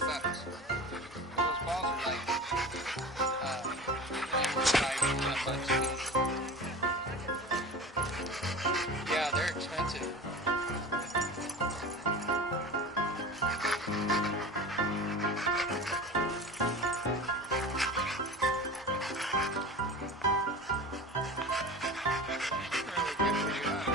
Those balls are like, uh, like.